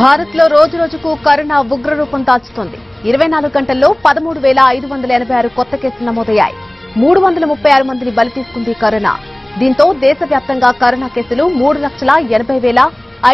భారత్లో రోజు రోజుకు కరోనా ఉగ్ర రూపం దాచుతోంది. ఇరవై నాలుగు గంటల్లో పదమూడు వేల ఐదు వందల ఎనభై ఆరు కొత్త కేసులు నమోదయ్యాయి. మూడు వందల ముప్పై ఆరు మందిని బలి తీసుకుంది కరోనా. దీంతో దేశవ్యాప్తంగా కరోనా కేసులు మూడు లక్షల ఎనభై వేల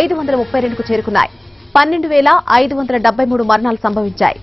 ఐదు వందల ముప్పై రెండుకు చేరుకున్నాయి. పన్నెండు వేల ఐదు వందల డెబ్బై మూడు మరణాలు సంభవించాయి.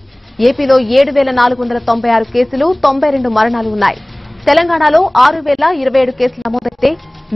ఏపీలో ఏడు వేల నాలుగు వందల తొంభై ఆరు కేసులు తొంభై రెండు మరణాలు ఉన్నాయి. తెలంగాణలో ఆరు వేల ఇరవై ఏడు కేసులు నమోదైతే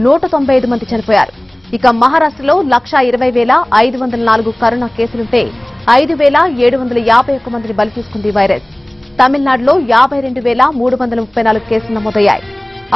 నూట తొంభై ఐదు మంది చనిపోయారు. ఇక మహారాష్ట్రలో లక్ష ఇరవై వేల ఐదు వందల నాలుగు కరోనా కేసులుంటే ఐదు వేల ఏడు వందల యాభై ఒక్క మందిని బలి తీసుకుంది వైరస్. తమిళనాడులో యాభై రెండు వేల మూడు వందల ముప్పై నాలుగు కేసులు నమోదయ్యాయి.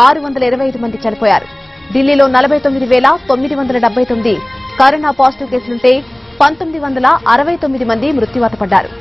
ఆరు వందల ఇరవై ఐదు మంది చనిపోయారు. ఢిల్లీలో నలభై తొమ్మిది వేల తొమ్మిది వందల డెబ్బై తొమ్మిది కరోనా పాజిటివ్ కేసులుంటే పంతొమ్మిది వందల అరవై తొమ్మిది మంది మృత్యువాత పడ్డారు.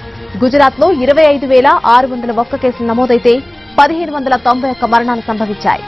గుజరాత్లో ఇరవై ఐదు వేల ఆరు వందల ఒక్క కేసులు నమోదైతే పదిహేను వందల తొంభై ఒక్క మరణాలు సంభవించాయి.